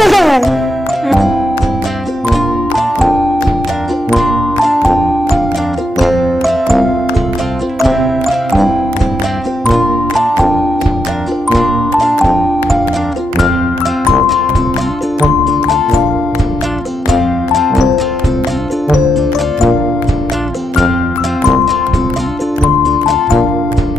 Bye-bye.